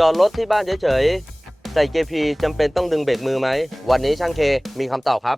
จอดรถที่บ้านเฉยๆ ใส่เกียร์พีจำเป็นต้องดึงเบรกมือไหม วันนี้ช่างเคมีคำตอบครับ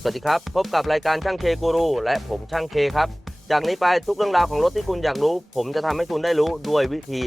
สวัสดีครับ พบกับรายการช่างเคกูรูและผมช่างเคครับ จากนี้ไปทุกเรื่องราวของรถที่คุณอยากรู้ ผมจะทำให้คุณได้รู้ด้วยวิธี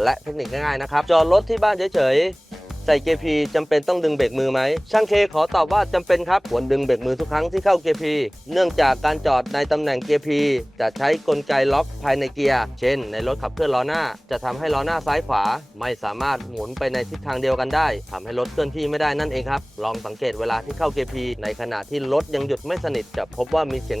และเทคนิคง่ายๆนะครับ จอดรถที่บ้านเฉยๆ ใส่เกียร์พีจำเป็นต้องดึงเบรกมือไหม ช่างเคขอตอบว่าจำเป็นครับควรดึงเบรกมือทุกครั้งที่เข้าเกียร์พีเนื่องจากการจอดในตำแหน่งเกียร์พีจะใช้กลไกล็อกภายในเกียร์ เช่น ในรถขับเคลื่อนล้อหน้า จะทำให้ล้อหน้าซ้ายขวา ไม่สามารถหมุนไปในทิศทางเดียวกันได้ทำให้รถเคลื่อนที่ไม่ได้นั่นเองครับ ลองสังเกตเวลาที่เข้าเกียร์พีในขณะที่รถยังหยุดไม่สนิทจะพบว่ามีเสียง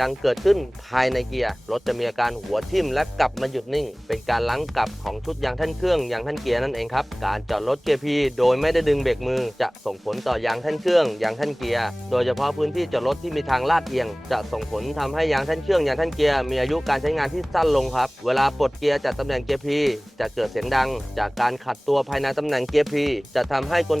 ดังเกิดขึ้นภายในเกียร์รถจะมีอาการหัวทิ่มและกลับมาหยุดนิ่ง เป็นการล้างกลับของชุดยางท่านเครื่องยางท่านเกียร์นั่นเองครับการจอดรถเกียร์พีโดยไม่ได้ดึงเบรกมือ จะส่งผลต่อยางแท่นเครื่องยางแท่นเกียร์ โดยเฉพาะพื้นที่จอดรถที่มีทางลาดเอียง จะส่งผลทำให้ยางแท่นเครื่องยางแท่นเกียร์มีอายุการใช้งานที่สั้นลงครับ เวลาปลดเกียร์จากตำแหน่งเกียร์พีจะเกิดเสียงดัง จากการขัดตัวภายในตำแหน่งเกียร์พีจะทำให้กล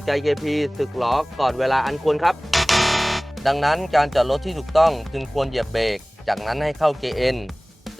ไกเกียร์พีสึกหรอก่อนเวลาอันควรครับดังนั้นการจอดรถที่ถูกต้องจึงควรเหยียบเบรก จากนั้นให้เข้าเกียร์เอ็น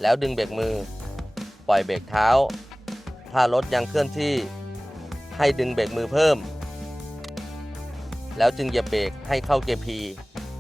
แล้วดึงเบรกมือ ปล่อยเบรกเท้า ถ้ารถยังเคลื่อนที่ ให้ดึงเบรกมือเพิ่ม แล้วจึงเหยียบเบรกให้เข้าเกียร์พี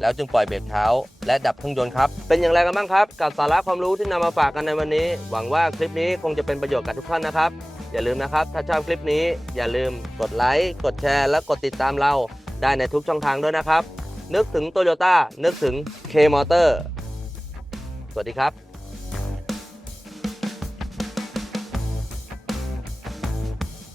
แล้วจึงปล่อยเบรกเท้า และดับเครื่องยนต์ครับ เป็นอย่างไรกันบ้างครับ กับสาระความรู้ที่นำมาฝากกันในวันนี้ หวังว่าคลิปนี้คงจะเป็นประโยชน์กับทุกท่านนะครับ อย่าลืมนะครับ ถ้าชอบคลิปนี้อย่าลืมกดไลค์กดแชร์ และกดติดตามเราได้ในทุกช่องทางด้วยนะครับ นึกถึงโตโยต้านึกถึง K Motor สวัสดีครับ